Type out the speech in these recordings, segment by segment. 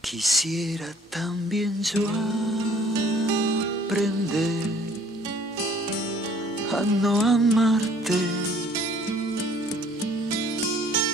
Quisiera también yo aprender a no amarte.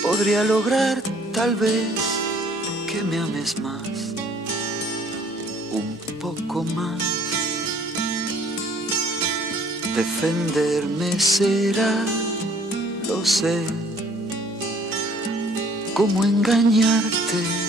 Podría lograr tal vez que me ames más, un poco más. Defenderme será, lo sé, cómo engañarte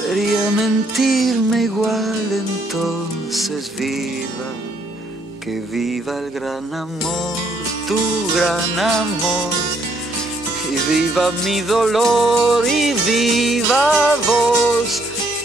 Sería mentirme igual, entonces viva, que viva el gran amor, tu gran amor. Y viva mi dolor y viva vos.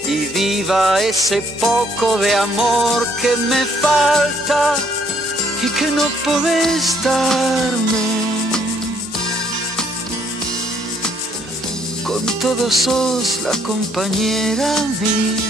Y viva ese poco de amor que me falta y que no podés darme. Con todos sos la compañera mía.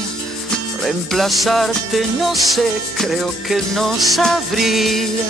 Reemplazarte no sé, creo que no sabría.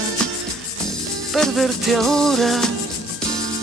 Perderte ahora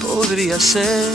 podría ser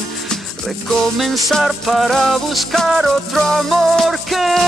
recomenzar para buscar otro amor que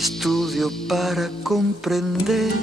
estudio para comprenderte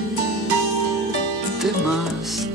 más.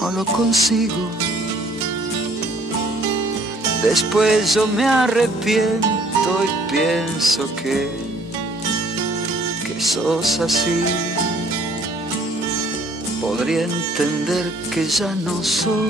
No lo consigo. Después yo me arrepiento y pienso que, que sos así. Podría entender que ya no somos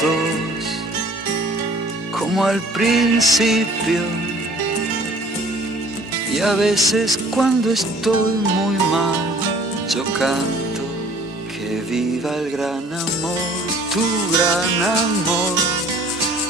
dos como al principio y a veces cuando estoy muy mal, yo canto que viva el gran amor, tu gran amor.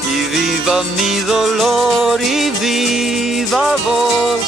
Y viva mi dolor y viva vos.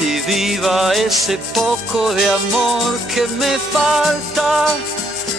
Y viva ese poco de amor que me falta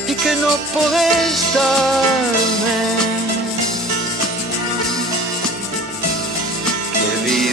y que no podés darme.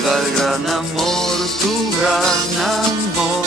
Viva el gran amor, tu gran amor.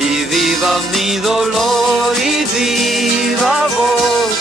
Y viva mi dolor y viva vos.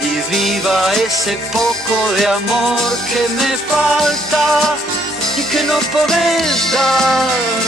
Y viva ese poco de amor que me falta y que no podés darme.